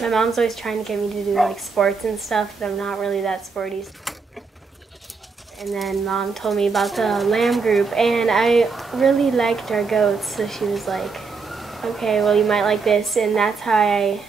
My mom's always trying to get me to do like sports and stuff, but I'm not really that sporty. And then mom told me about the lamb group, and I really liked our goats, so she was like, okay, well, you might like this, and that's how I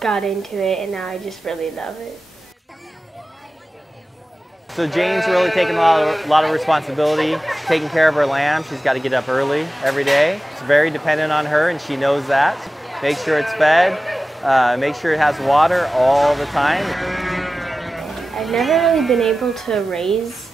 got into it, and now I just really love it. So Jane's really taking a lot of, lot of responsibility, taking care of her lamb. She's got to get up early every day. It's very dependent on her, and she knows that. Make sure it's fed, uh, make sure it has water all the time. I've never really been able to raise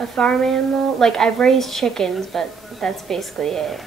a farm animal. Like, I've raised chickens, but that's basically it.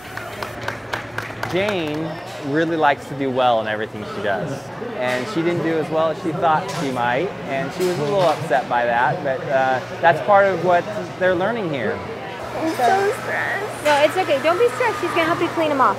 Jane really likes to do well in everything she does. And she didn't do as well as she thought she might, and she was a little upset by that, but uh, that's part of what they're learning here. I'm so stressed. No, it's okay. Don't be stressed. She's going to help you clean them off.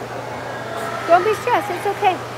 Don't be stressed. It's okay.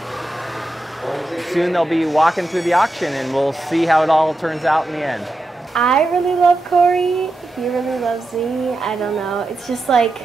Soon they'll be walking through the auction, and we'll see how it all turns out in the end. I really love Korrie. He really loves me. I don't know. It's just like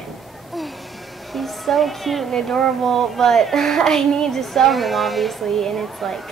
he's so cute and adorable, but I need to sell him obviously, and it's like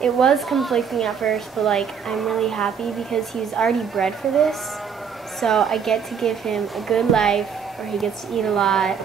it was conflicting at first, but like I'm really happy because he's already bred for this. So I get to give him a good life where he gets to eat a lot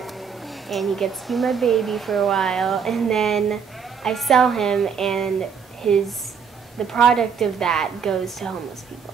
and he gets to be my baby for a while and then I sell him and his the product of that goes to homeless people.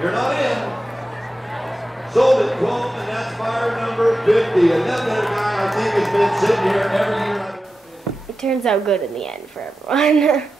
You're not in. Sold at 12, and that's fire number 50. And that little guy, I think, has been sitting here every year. It turns out good in the end for everyone.